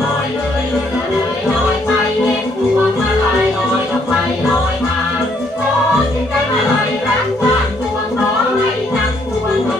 Thank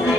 you.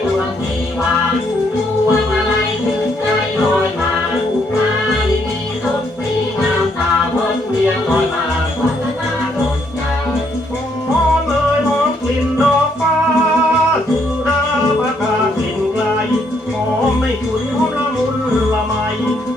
คุณหอมละมุนละไม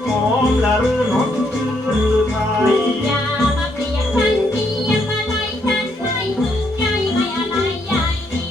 หอมละรื่นหอมคือไทยย่ามาเปลี่ยนฉันที่ยนมาไล่ฉันให้มึงใจไม่อะไรใหญ่ดี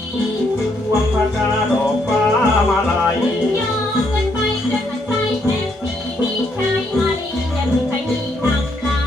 พวงพระกาดอกฟ้ามาลายยอมกันไปเดินกันไปแอบดีมีชายาดีแต่มึงใมีทางลา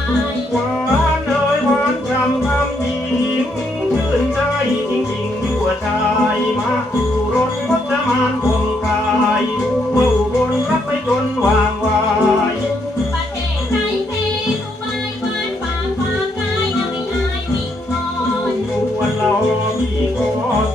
หวานเอ้ยหวานจำคำดีชื่นใจจริงๆยั่วใจมาดูรถพจมานคน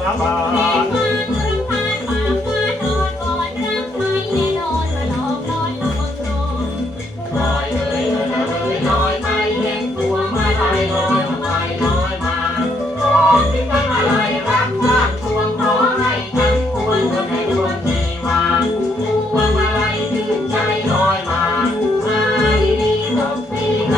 Ngắm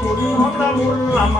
ฉุนหอมละมุนละไม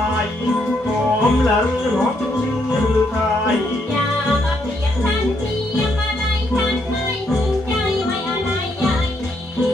หอมละลือหอมชื่อไทยอย่ามาเปรียบท่านเทียมอะไรท่านไม่ถูใจไม่อะไรใหญ่ดี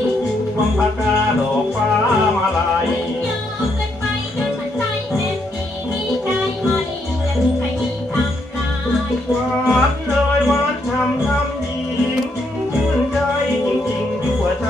วังพากาดอกฟ้ามาลายยอมกินไปจนมัใจเต็มที่มีใจมาดีแะมีใครทำลายหวานเลยหวานทำทำดีชื่นใจจริงๆทั่วใจ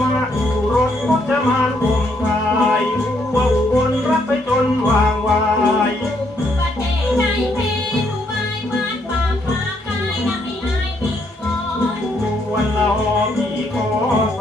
มาอยู่รถพจมานผม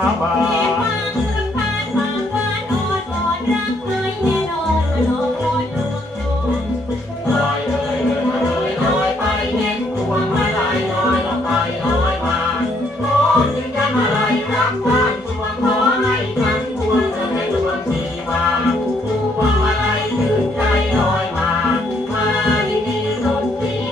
าบา